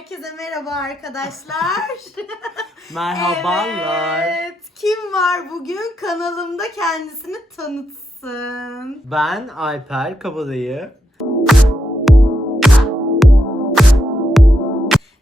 Herkese merhaba arkadaşlar. Merhabalar. Evet, kim var bugün kanalımda kendisini tanıtsın. Ben Alper Kabadayı.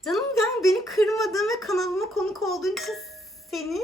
Canım ben beni kırmadığın ve kanalıma konuk olduğun için seni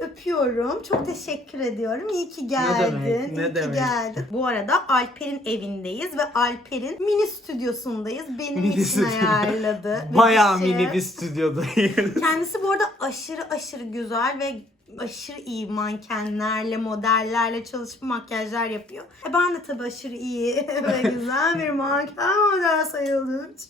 öpüyorum. Çok teşekkür ediyorum. İyi ki geldin. demek, ne İyi ki demek. geldin. Bu arada Alper'in evindeyiz ve Alper'in mini stüdyosundayız. Benim Mini için stüdyo. ayarladı. Bayağı Benim için. mini bir stüdyodayız. Kendisi bu arada aşırı aşırı güzel ve aşırı iyi mankenlerle, modellerle çalışıp makyajlar yapıyor. E ben de tabii aşırı iyi ve güzel bir manken model sayıldığım için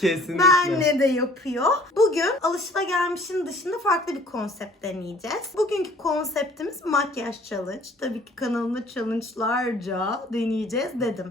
Kesinlikle. benle de yapıyor. Bugün alışılagelmişin dışında farklı bir konsept deneyeceğiz. Bugünkü konseptimiz makyaj challenge. Tabii ki kanalımda challenge'larca deneyeceğiz dedim.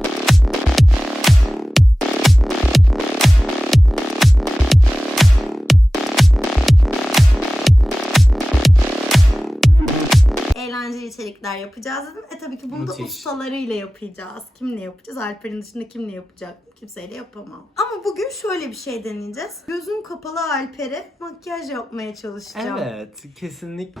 İçerikler yapacağız dedim. E tabii ki bunu da Müthiş. ustalarıyla yapacağız. Kimle yapacağız? Alper'in dışında kimle yapacak? Kimseyle yapamam. Ama bugün şöyle bir şey deneyeceğiz. Gözüm kapalı Alper'e makyaj yapmaya çalışacağım. Evet, kesinlikle.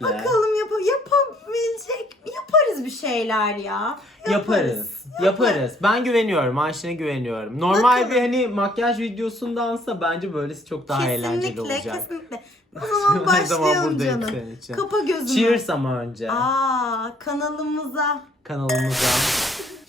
Bakalım yap yapabilecek mi? Yaparız bir şeyler ya. Yaparız. Yaparız. Ben güveniyorum. Ayşe'ne güveniyorum. Normal Bakalım. bir hani makyaj videosundansa bence böylesi çok daha eğlenceli Kesinlikle, olacak. kesinlikle. O zaman Her zaman başlayalım buradayım canım. senin için. Kapa gözünü. Cheers ama önce Aa, kanalımıza kanalımıza.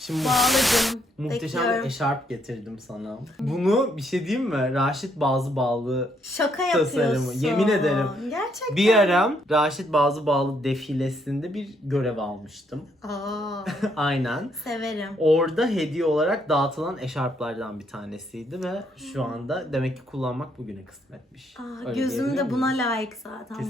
Şimdi bağla canım. muhteşem bir Bekliyorum. eşarp getirdim sana. Bunu bir şey diyeyim mi? Raşit Bazı Bağlı Şaka tasarımı, yapıyorsun. yemin ederim. Gerçekten. Bir ara Raşit Bazı Bağlı defilesinde bir görev almıştım. Aa, Aynen. severim. Orada hediye olarak dağıtılan eşarplardan bir tanesiydi ve şu anda demek ki kullanmak bugüne kısmetmiş. Aa, Öyle gözüm de buna miyiz? layık zaten. Kesinlikle.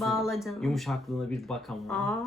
Bağla canım. Yumuşaklığına bir bak ama. Aa,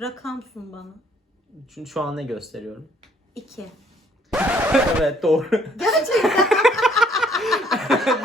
rakamsın bana. Çünkü şu an ne gösteriyorum? İki. evet doğru. Gerçekten.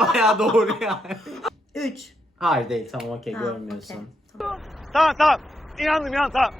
Bayağı doğru yani. Üç. Hayır değil tamam okey Ha, görmüyorsun. okey, Tamam. Tamam. İnandım inan tamam.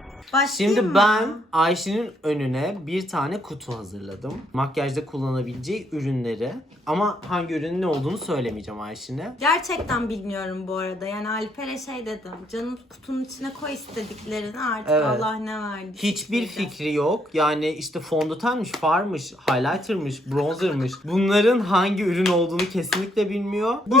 Başlayayım Şimdi mı? ben Ayşe'nin önüne bir tane kutu hazırladım. Makyajda kullanabileceği ürünleri. Ama hangi ürünün ne olduğunu söylemeyeceğim Ayşe'ne. Gerçekten bilmiyorum bu arada. Yani Alper'e şey dedim. Canım kutunun içine koy istediklerini artık Evet. Allah ne verdi. Hiçbir fikri yok. Yani işte fondötenmiş, farmış, highlighter'mış, bronzer'mış. Bunların hangi ürün olduğunu kesinlikle bilmiyor. Bu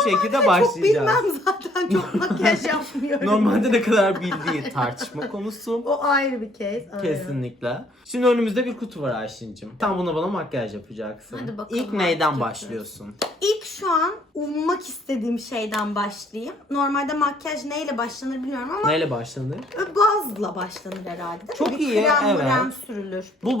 şekilde Çok başlayacağız. bilmem zaten. Çok makyaj yapmıyorum. Normalde ne kadar bildiği tartışma konusu. O ayrı bir case. Aynen. Kesinlikle. Şimdi önümüzde bir kutu var Ayşin'cim. Sen buna bana makyaj yapacaksın. Hadi bakalım, İlk neyden başlıyorsun? İlk şu an ummak istediğim şeyden başlayayım. Normalde makyaj neyle başlanır bilmiyorum ama Neyle başlanır? bazla başlanır herhalde. Çok bir iyi, krem evet. mrem sürülür. Bul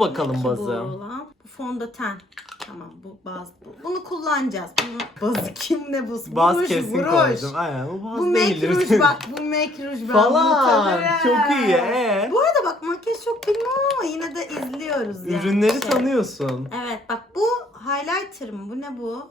bakalım bazı. Bu, bu fondöten. Tamam bu baz bu. Bunu kullanacağız. Bunu bazı kim ne bu? Baz Ruj, kesin ruj. koydum. Aynen bu baz Bu değildir. make ruj bak bu make ruj ben bunu Falan. tanırım. Çok iyi. Ee? Bu arada bak makyaj çok bilmem ama yine de izliyoruz yani. Ürünleri Şey. tanıyorsun. Evet bak bu highlighter mı? Bu ne bu?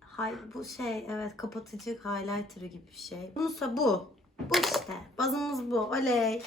Hay bu şey evet kapatıcı highlighter gibi bir şey. Bunsa bu. Bu işte. Bazımız bu. Oley.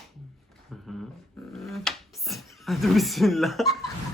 Hadi bismillah.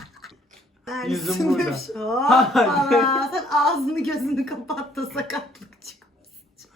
Ben Yüzüm burada. şu. Hoppala. Sen ağzını gözünü kapat da sakatlık çıkmasın.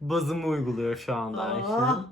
Bazımı uyguluyor şu anda Ayşe. Aa.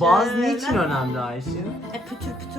Baz niçin önemli Ayşe? E pütür pütür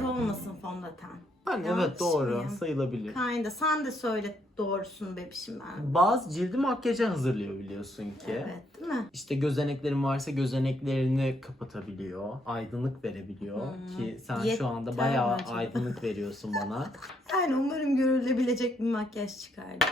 fondöten. Yani Yanlış evet doğru mıyım? sayılabilir. Kinda. Sen de söyle doğrusunu bebişim ben. Baz cildi makyaja hazırlıyor biliyorsun ki. Evet değil mi? İşte gözeneklerin varsa gözeneklerini kapatabiliyor, aydınlık verebiliyor Hmm. ki sen Yeter şu anda mi bayağı acaba? aydınlık veriyorsun bana. Yani umarım görülebilecek bir makyaj çıkardı.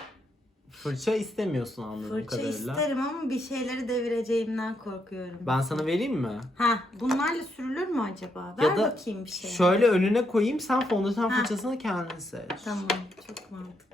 Fırça istemiyorsun anladığım Fırça kadarıyla. isterim ama bir şeyleri devireceğimden korkuyorum. Ben sana vereyim mi? Ha, bunlarla sürülür mü acaba? Ver Ya da bakayım bir şey. Şöyle önüne koyayım sen fondöten fırçasını kendin seç. Tamam, çok mantıklı.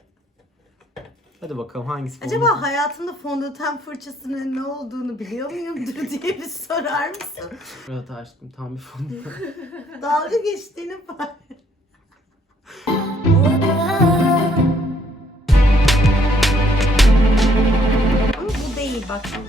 Hadi bakalım hangisi Acaba hayatımda fondöten fırçasının ne olduğunu biliyor muyumdur diye bir sorar mısın? Evet aşkım tam bir fondöten. Dalga geçtiğini fark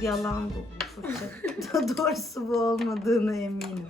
yalan bu fırça. doğrusu bu olmadığına eminim.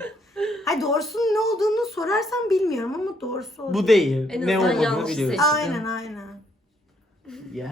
Hayır doğrusunun ne olduğunu sorarsan bilmiyorum ama doğrusu o Bu değil. En ne azından olduğunu yanlış biliyorsun. seçtin. Aynen aynen. Yes.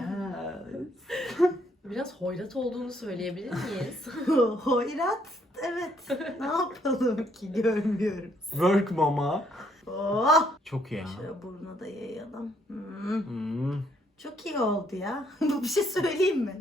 Biraz hoyrat olduğunu söyleyebilir miyiz? Hoyrat evet. ne yapalım ki görmüyoruz. Work mama. Oh. Çok iyi ya. Şöyle burnuna da yayalım. Hmm. Hmm. Çok iyi oldu ya. Bu bir şey söyleyeyim mi?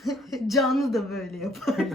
Canlı da böyle yapar.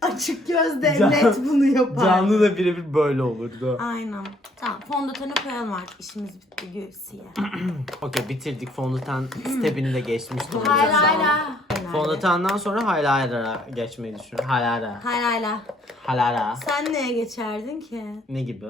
Açık gözle Can- net bunu yapar. Canlı da birebir böyle olurdu. Aynen. Tamam fondöteni koyalım artık. İşimiz bitti Gülsiye. Okey bitirdik fondöten stepini de geçmiş Hayır durumdayız. hayır hayır. Fondötenden sonra hayrara geçmeyi düşünüyorum. Hayrara. Hayır hayır. Halara. Sen neye geçerdin ki? Ne gibi?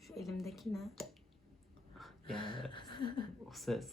Şu elimdeki ne? Yani o ses.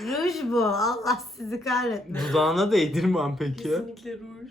Ruj bu. Allah sizi kahretmesin. Dudağına değdirmem peki. Kesinlikle ruj.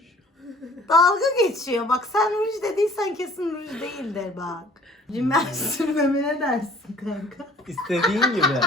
Dalga geçiyor. Bak sen ruj dediysen kesin ruj değildir bak. Rimel sürmeme ne dersin kanka? İstediğin gibi.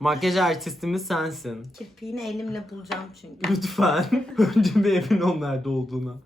Makyaj artistimiz sensin. Kirpiğini elimle bulacağım çünkü. Lütfen. Önce bir emin ol nerede olduğuna.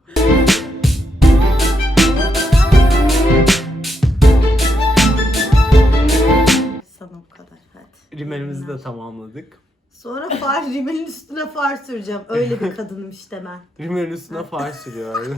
Sana bu kadar hadi. Rimelimizi de tamamladık. Sonra far, rimelin üstüne far süreceğim. Öyle bir kadınım işte ben. Rimelin üstüne far sürüyor.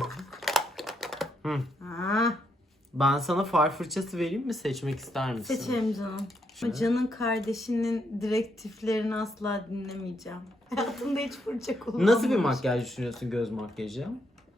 Ha, Ben sana far fırçası vereyim mi? Seçmek ister misin? seçelim canım. Ama Can'ın kardeşinin direktiflerini asla dinlemeyeceğim. Hayatımda hiç fırça kullanmamışım. Nasıl bir makyaj düşünüyorsun göz makyajı?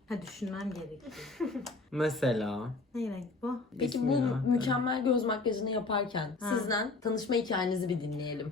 Ha düşünmem gerekiyor. Mesela. Ne renk bu? Peki bu Bismillah. mükemmel göz makyajını yaparken Ha. sizden tanışma hikayenizi bir dinleyelim.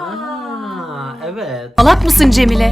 Aa, evet. Salak mısın Cemile?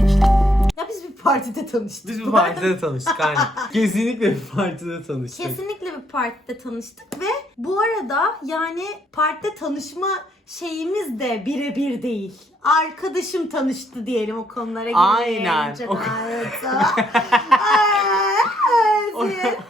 Ya biz bir partide tanıştık. Biz bu partide tanıştık aynen. Kesinlikle bir partide tanıştık. Kesinlikle bir partide tanıştık ve bu arada yani partide tanışma şeyimiz de birebir değil. Arkadaşım tanıştı diyelim o konulara girmeyelim. Aynen. O-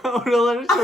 Oraları çok...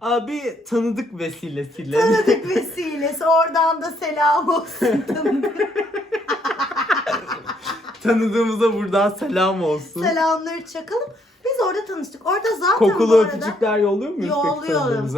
Abi tanıdık vesilesiyle. Tanıdık vesilesi. Oradan da selam olsun. Tanıdık. Tanıdığımıza buradan selam olsun. Selamları çakalım. Biz orada tanıştık. Orada zaten Kokulu bu arada... öpücükler yolluyor muyuz Yolluyorum.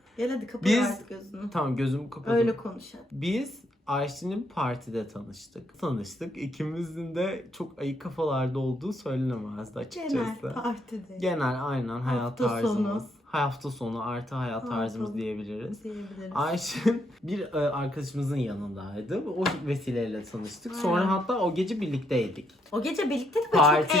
Gel hadi kapat Biz- artık gözünü. Tamam gözümü kapadım. Öyle konuşalım. Biz Ayşe'nin partide tanıştık. Tanıştık. İkimizin de çok ayık kafalarda olduğu söylenemezdi açıkçası. Genel partide. Genel aynen hayat Hafta tarzımız. Hafta sonu artı hayat tarzımız diyebiliriz. diyebiliriz. Ayşe bir e, arkadaşımızın yanındaydı. O vesileyle tanıştık. Sonra Aynen. hatta o gece birlikteydik. O gece birlikteydik ve Partide çok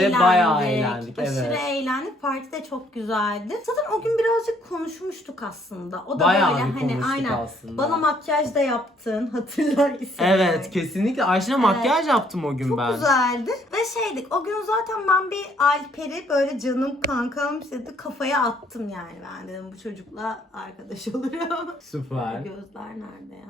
eğlendik. bayağı eğlendik, Aşırı evet. eğlendik. Parti de çok güzeldi. Zaten o gün birazcık konuşmuştuk aslında. O da Bayağı böyle bir hani konuştuk aynen. aslında. Bana makyaj da yaptın hatırlar isen. Evet kesinlikle. Ayşe'ne makyaj yaptım o gün Çok ben. güzeldi. Ve şeydik o gün zaten ben bir Alper'i böyle canım kankam dedi kafaya attım yani ben dedim bu çocukla arkadaş olurum. Süper. Gözler nerede ya?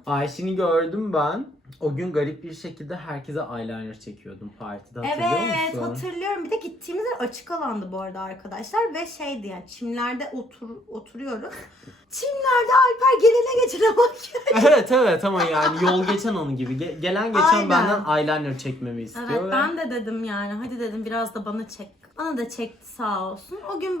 Ayşe'ni gördüm ben. O gün garip bir şekilde herkese eyeliner çekiyordum partide hatırlıyor Evet musun? hatırlıyorum. Bir de gittiğimiz yer açık alandı bu arada arkadaşlar ve şeydi yani çimlerde otur oturuyoruz. Çimlerde Alper gelene geçene bakıyor. evet evet ama yani yol geçen onun gibi. Ge- gelen geçen Aynen. benden eyeliner çekmemi istiyor. Evet ve- ben de dedim yani hadi dedim biraz da bana çek. Bana da çekti sağ olsun. O gün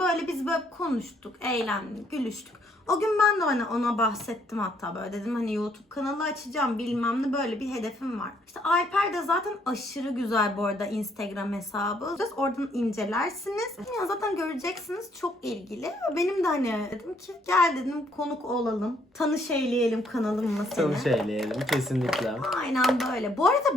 böyle biz böyle konuştuk, eğlendik, gülüştük. O gün ben de hani ona bahsettim hatta böyle dedim hani YouTube kanalı açacağım bilmem ne böyle bir hedefim var. İşte Alper de zaten aşırı güzel bu arada Instagram hesabı. Oradan incelersiniz. Ya zaten göreceksiniz çok ilgili. Benim de hani dedim ki gel dedim konuk olalım. Tanış eyleyelim kanalımla seni. Tanış eyleyelim kesinlikle. Aynen böyle. Bu arada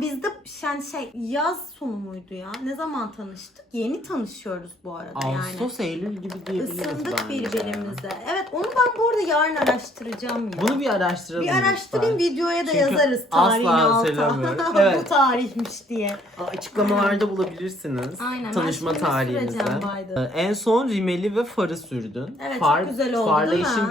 bizde yani şey yaz sonu muydu ya? Ne zaman tanıştık? Yeni tanışıyoruz bu arada yani. Ağustos Eylül gibi diyebiliriz Isındık bence. birbirimize. Evet onu ben bu arada yarın araştıracağım ya. Bunu bir araştıralım bir araştırayım lütfen. videoya da Çünkü yazarız asla tarihini alta. hatırlamıyorum. Evet. bu tarihmiş diye. Açıklamalarda bulabilirsiniz. Aynen, ben Tanışma şimdi süreceğim way. Ee, En son rimeli ve farı sürdün. Evet, çok güzel oldu, Farla değil mi? işin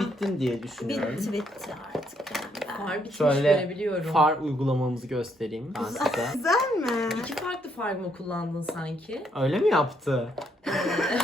bittin diye düşünüyorum. Bitti bitti artık yani. Far bitmiş Şöyle görebiliyorum. far uygulamamızı göstereyim ben. Güzel mi? İki farklı far mı kullandın sanki? Öyle mi yaptı?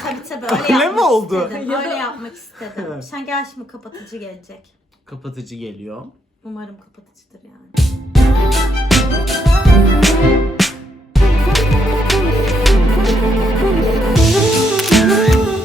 tabii tabii öyle, Öyle mi oldu? istedim. Öyle yapmak istedim. Sen gel şimdi kapatıcı gelecek. Kapatıcı geliyor. Umarım kapatıcıdır yani.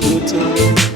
Good times.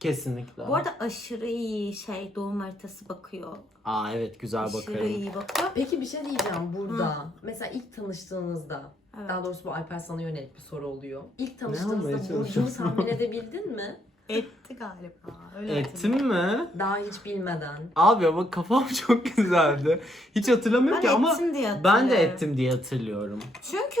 Kesinlikle. Bu arada aşırı iyi şey doğum haritası bakıyor. Aa evet güzel Aşırı bakarım. iyi bakıyor. Peki bir şey diyeceğim burada. Mesela ilk tanıştığınızda Evet. Daha doğrusu bu Alper sana yönelik bir soru oluyor. İlk tanıştığınızda burcunu tahmin edebildin mi? Etti galiba. Öyle Ettim hatırlıyorum. mi? Daha hiç bilmeden. Abi ama kafam çok güzeldi. Hiç hatırlamıyorum Ben ki ama ettim diye ben de hatırlıyorum. ettim diye hatırlıyorum. Çünkü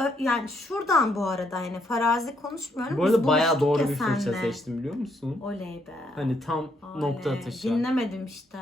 ö- yani şuradan bu arada yani farazi konuşmuyorum. Bu Biz arada bayağı buluştuk doğru ya bir fırça senle. seçtim biliyor musun? Oley be. Hani tam Oley. nokta atışı. Dinlemedim işte.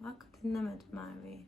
Bak dinlemedim Merve'yi.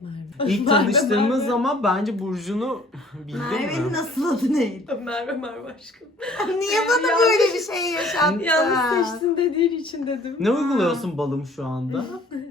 Merve. İlk tanıştığımız Merve. zaman bence Burcu'nu bildin Merve'nin mi? nasıl adı neydi? Merve Merve aşkım. Niye bana Yanlış- böyle bir şey yaşattın? Yalnız seçtin dediğin için dedim. Ne uyguluyorsun balım şu anda?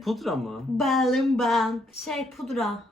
Pudra mı? Balım ben. Şey pudra.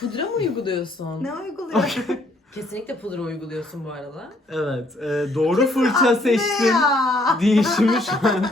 Pudra mı uyguluyorsun? Ne uyguluyorum? Kesinlikle pudra uyguluyorsun bu arada. Evet. e, doğru fırça seçtim. ya? Değişimi şu an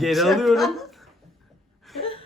geri alıyorum.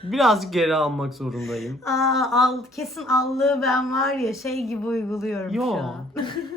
Birazcık geri almak zorundayım. Aa, al, kesin allığı ben var ya şey gibi uyguluyorum Yo. şu an.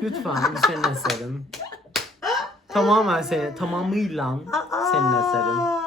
Lütfen bu senin eserin. Tamamen senin, tamamıyla Aa, senin eserin.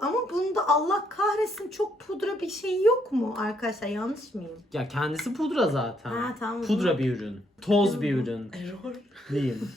Ama bunda Allah kahretsin çok pudra bir şey yok mu arkadaşlar? Yanlış mıyım? Ya kendisi pudra zaten. Ha, tamam. Pudra bir ürün. Toz bir ürün. Error. Diyeyim.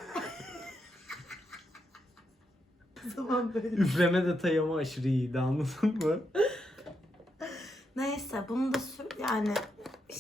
Tamam böyle. Üfleme detayı ama aşırı iyiydi anladın mı? Neyse bunu da sür yani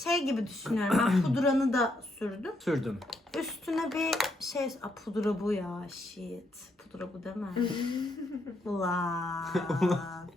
şey gibi düşünüyorum. Ben pudranı da sürdüm. Sürdüm. Üstüne bir şey... Aa, pudra bu ya. Shit. Pudra bu mi? Ulan.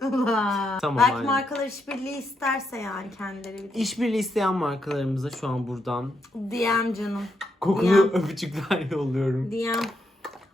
Ulan. Tamam, Belki aynen. markalar işbirliği isterse yani kendileri. bir- İşbirliği isteyen markalarımıza şu an buradan DM canım. kokulu Ya. öpücükler yolluyorum. DM.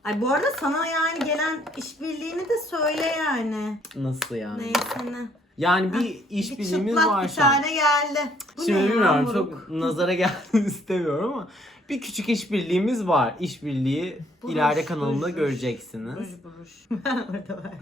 Ay bu arada sana yani gelen işbirliğini de söyle yani. Nasıl yani? Neyse ne. Yani bir Bir işbirliğimiz çıplak var bir şu an. tane geldi. Bu Şimdi ne ya, bilmiyorum moruk? çok nazara gelsin istemiyorum ama bir küçük işbirliğimiz var. İşbirliği Buruş, ileride kanalımda buruş, göreceksiniz. Ruj buruş. Orada var.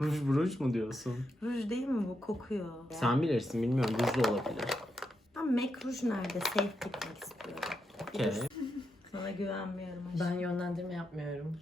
Ruj buruş mu diyorsun? Ruj değil mi bu? Kokuyor. Sen bilirsin bilmiyorum ruj da olabilir. Ben Mac Ruj nerede? Safe gitmek istiyorum. Okey. Sana güvenmiyorum. aşkım. Ben yönlendirme yapmıyorum.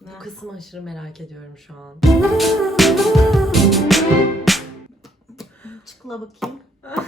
Bu kısmı aşırı merak ediyorum şu an. Çıkla bakayım.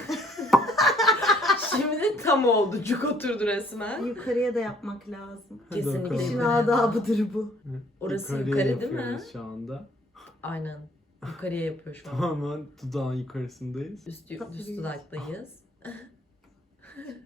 Şimdi tam oldu. Cuk oturdu resmen. Yukarıya da yapmak lazım. Hadi Kesinlikle. bakalım. İşin adabıdır bu. Orası yukarı değil mi? yapıyoruz şu anda. Aynen. Yukarıya yapıyor şu an. Tamamen dudağın yukarısındayız. Üst, üst dudaktayız.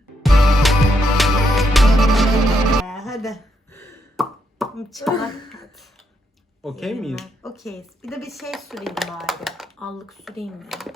hadi. Hadi. Okey miyiz? Okeyiz. Bir de bir şey süreyim bari. Allık süreyim ya.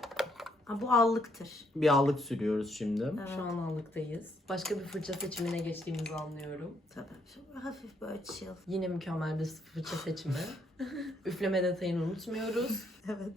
Ha, bu allıktır. Bir allık sürüyoruz şimdi. Evet. Şu an allıktayız. Başka bir fırça seçimine geçtiğimizi anlıyorum. Tabii. Şöyle hafif böyle chill. Yine mükemmel bir fırça seçimi. Üfleme detayını unutmuyoruz. Evet.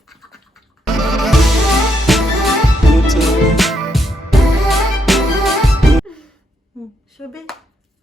Şöyle bir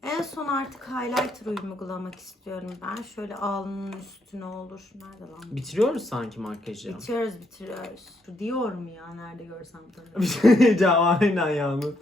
en son artık highlighter uygulamak istiyorum ben. Şöyle alnının üstüne olur. Nerede lan? Bitiriyoruz sanki makyajı. Bitiriyoruz bitiriyoruz. Şu Dior mu ya? Nerede görsem Bir tanırım. şey diyeceğim aynen yalnız.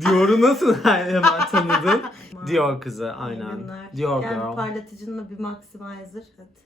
Dior'u nasıl hemen tanıdın? Dior kızı aynen. Aynen. Dior Gel bir girl. parlatıcınla bir maximizer. Hadi.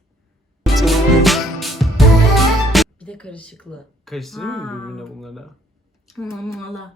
Bir de karışıklı. Karıştırayım mı Ha. birbirine bunları? Aman Allah.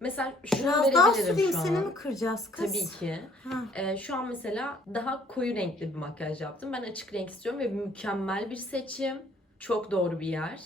Mesela şunu Biraz daha verebilirim süreyim şu an. seni mi kıracağız kız? Tabii ki. Ha. Ee, şu an mesela daha koyu renkli bir makyaj yaptım. Ben açık renk istiyorum ve mükemmel bir seçim. Çok doğru bir yer.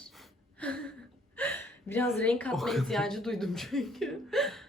Biraz renk katma ihtiyacı duydum çünkü.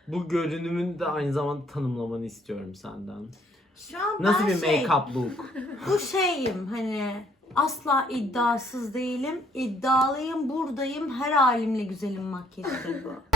Bu görünümün de aynı zamanda tanımlamanı istiyorum senden. Şu an Nasıl ben bir şey, make-up look? Bu şeyim hani asla iddiasız değilim. İddialıyım, buradayım. Her halimle güzelim makyajıdır bu.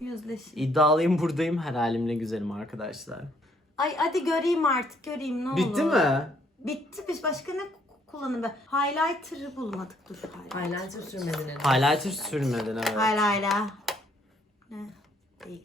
Yüzleşin. İddialıyım buradayım her halimle güzelim arkadaşlar. Ay hadi göreyim artık göreyim ne olur. Bitti mi? Bitti biz başka ne kullanım be? Highlighter'ı bulmadık dur. Highlighter. Highlighter sürmedin henüz. Highlighter sürmedin evet. Hayır hayır. Ne? Değil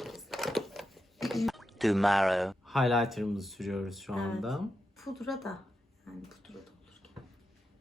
highlighter. tomorrow. Highlighter'ımızı sürüyoruz şu Evet. anda. Pudra da. Yani pudra da.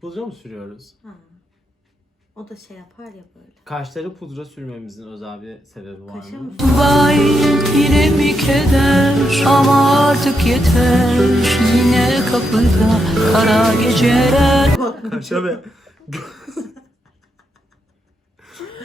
Pudra mı sürüyoruz? Ha. O da şey yapar ya böyle. Kaşları pudra sürmemizin özel bir sebebi var Kaşa mı? mı? Vay yine mi keder ama artık yeter Yine kapıda kara geceler Kaşa ve...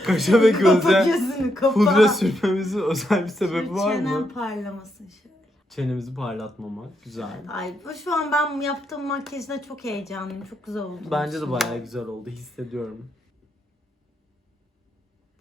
Kaşa ve Kapa göze gözünü kapa. pudra sürmemizin özel bir sebebi var Çenem mı? parlamasın şöyle. Çenemizi parlatmamak. Güzel. Ay bu şu an ben yaptığım makyajına çok heyecanlıyım. Çok güzel oldu. Bence de bayağı güzel oldu. Hissediyorum.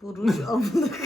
Bu ruj amlık.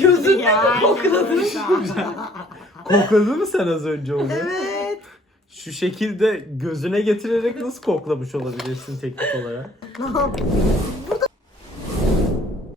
Gözünden kokladın. Kokladın mı sen az önce onu? evet. Şu şekilde gözüne getirerek nasıl koklamış olabilirsin teknik olarak? Ne yapayım?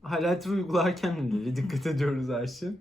Highlighter uygularken neleri dikkat ediyoruz Ayşin?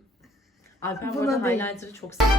Alper bu Buna arada değil. highlighter'ı çok seviyor.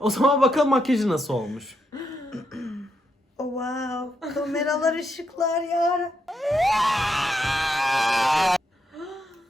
O zaman bakalım makyajı nasıl olmuş. Oh, wow. Kameralar, ışıklar ya.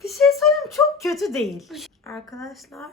Bir şey söyleyeyim çok kötü değil. Arkadaşlar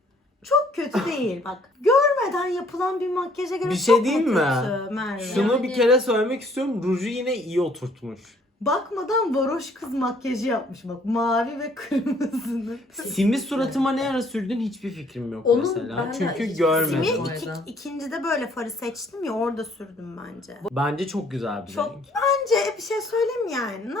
çok kötü değil. Bak görmeden yapılan bir makyaja göre Bir şey çok mu diyeyim mi? kötü Merve? Şunu Yani- bir kere söylemek istiyorum. Ruju yine iyi oturtmuş. Bakmadan varoş kız makyajı yapmış bak. Mavi ve kırmızının. Simi suratıma ne ara sürdün hiçbir fikrim yok Onun mesela. de Çünkü hiç- görmedim. Simi iki, arada. ikincide böyle farı seçtim ya orada sürdüm bence. Bence çok güzel bir Çok- renk. Bence bir şey söyleyeyim yani. Ne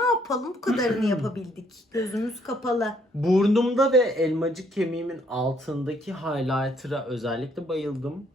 yapalım? Bu kadarını yapabildik. Gözümüz kapalı. Burnumda ve elmacık kemiğimin altındaki highlighter'a özellikle bayıldım.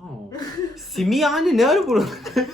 Wow. Simi yani ne ara buraları?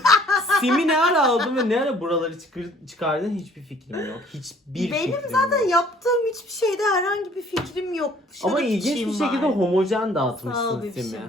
Simi ne ara aldın ve ne ara buraları çıkar, çıkardın hiçbir fikrim yok. Hiçbir Benim fikrim zaten yok. yaptığım hiçbir şeyde herhangi bir fikrim yok. Şöyle Ama ilginç bir şekilde var. homojen Sağ ol dağıtmışsın bebişim. Simi.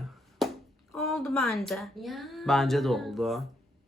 Oldu bence. Ya. Bence de oldu.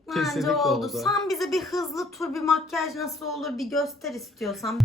Bence Kesinlikle oldu. oldu. Sen bize bir hızlı tur bir makyaj nasıl olur bir göster istiyorsan.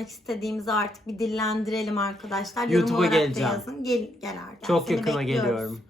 Görmek istediğimizi artık bir dillendirelim arkadaşlar. YouTube'a geleceğim. yazın. Gel, gel Arden. Çok Seni yakına bekliyoruz. geliyorum.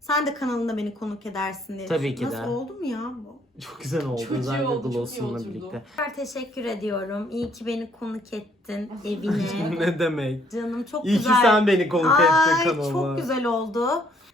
Sen de kanalında beni konuk edersin diye Tabii ki düşünüyorum. de. Nasıl oldu mu ya bu? Çok güzel oldu. Çok iyi Özellikle oldu, çok iyi gloss'unla birlikte. Tekrar teşekkür ediyorum. İyi ki beni konuk ettin evine. ne demek? Canım çok İyi güzel. ki sen beni konuk ettin Ay kanalıma. çok güzel oldu.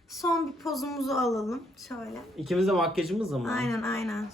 Son bir pozumuzu alalım. Şöyle. İkimiz de makyajımız mı? Aynen aynen.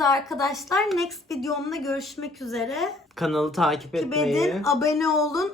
Sizi arkadaşlar. Next videomda görüşmek üzere. Kanalı takip Takip etmeyi. edin, abone olun.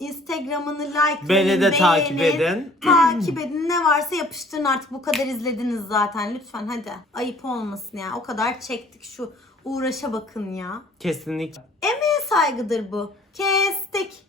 Instagram'ını like Beni de takip edin. Takip edin. Ne varsa yapıştırın artık. Bu kadar izlediniz zaten. Lütfen hadi. Ayıp olmasın ya. O kadar çektik şu uğraşa bakın ya. Kesinlikle. Ne saygıdır bu? Kestik.